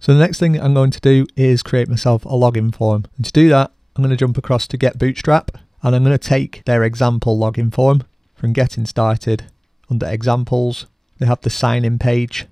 So the next thing I'm going to do is create myself a login form. And to do that, I'm going to jump across to Get Bootstrap and I'm going to take their example login form from getting started under examples. They have the sign in page.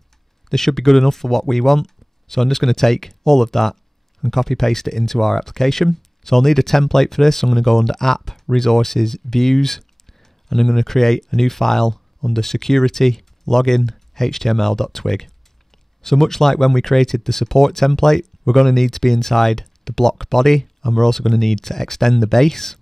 This should be good enough for what we want. So I'm just going to take all of that and copy paste it into our application. So I'll need a template for this. I'm going to go under app, resources, views, and I'm going to create a new file under security, login, html.twig. So much like when we created the support template, we're going to need to be inside the block body and we're also going to need to extend the base.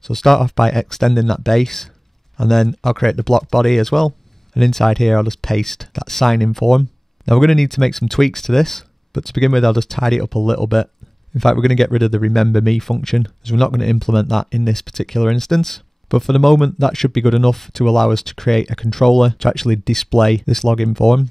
So start off by extending that base and then I'll create the block body as well. And inside here, I'll just paste that sign in form. Now we're going to need to make some tweaks to this, but to begin with, I'll just tidy it up a little bit. In fact, we're going to get rid of the remember me function as we're not going to implement that in this particular instance. But for the moment, that should be good enough to allow us to create a controller to actually display this login form.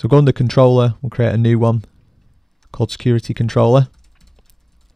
So go under controller, we'll create a new one called security controller.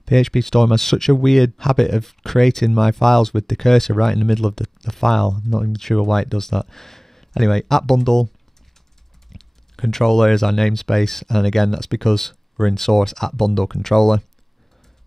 PHP Storm has such a weird habit of creating my files with the cursor right in the middle of the, the file. I'm not even sure why it does that. Anyway, app bundle controller is our namespace, and again, that's because we're in source app bundle controller.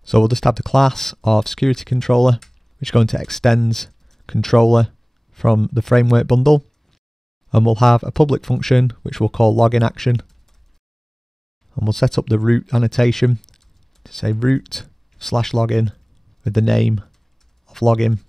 So we'll just have the class of security controller, which is going to extends controller from the framework bundle. And we'll have a public function, which we'll call login action. And we'll set up the route annotation to say route slash login with the name of login.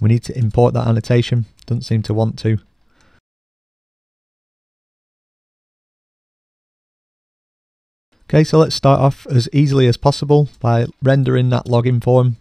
We need to import that annotation, doesn't seem to want to. Okay, so let's start off as easily as possible by rendering that login form.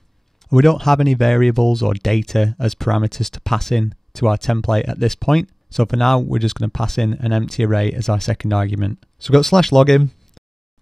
We don't have any variables or data as parameters to pass in to our template at this point. So for now, we're just going to pass in an empty array as our second argument. So we've got slash login,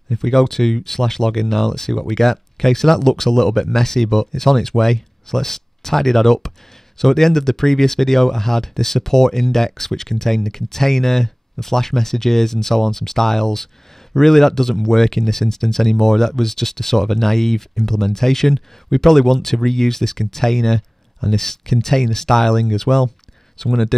if we go to slash login now, let's see what we get. Okay, so that looks a little bit messy, but it's on its way. So let's tidy that up. So at the end of the previous video, I had this support index, which contained the container, the flash messages, and so on, some styles. Really, that doesn't work in this instance anymore. That was just a sort of a naive implementation. We probably want to reuse this container and this container styling as well. So I'm going to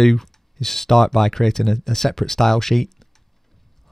do is start by creating a, a separate style sheet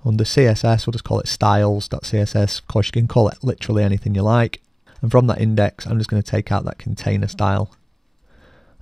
under CSS, we'll just call it styles.css. Of course, you can call it literally anything you like. And from that index, I'm just going to take out that container style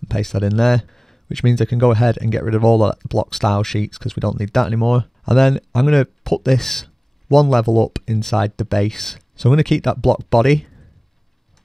and paste that in there, which means I can go ahead and get rid of all that block style sheets because we don't need that anymore. And then I'm going to put this one level up inside the base. So I'm going to keep that block body.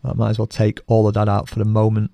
I might as well take all of that out for the moment.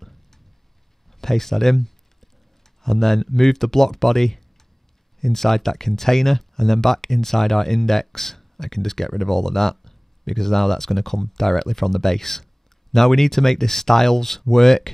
Paste that in. And then move the block body inside that container and then back inside our index. I can just get rid of all of that because now that's going to come directly from the base. Now we need to make this styles work.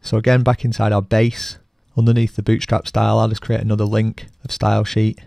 So again back inside our base underneath the bootstrap style I'll just create another link of style sheet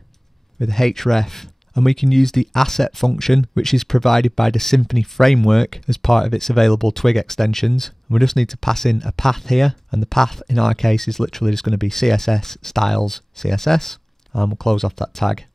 with href and we can use the asset function which is provided by the Symfony framework as part of its available Twig extensions. And we just need to pass in a path here and the path in our case is literally just going to be CSS styles CSS and we'll close off that tag.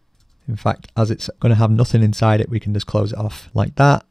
In fact, as it's going to have nothing inside it, we can just close it off like that.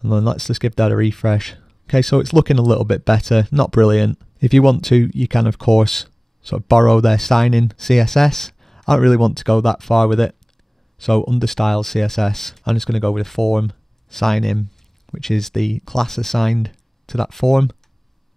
And then let's just give that a refresh. Okay, so it's looking a little bit better, not brilliant. If you want to, you can of course sort of borrow their sign-in CSS. I don't really want to go that far with it. So under style CSS, I'm just going to go with a form sign in, which is the class assigned to that form.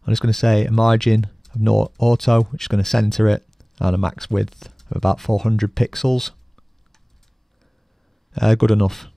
I'm just going to say a margin of no auto, which is going to center it, and a max width of about 400 pixels. Uh, good enough.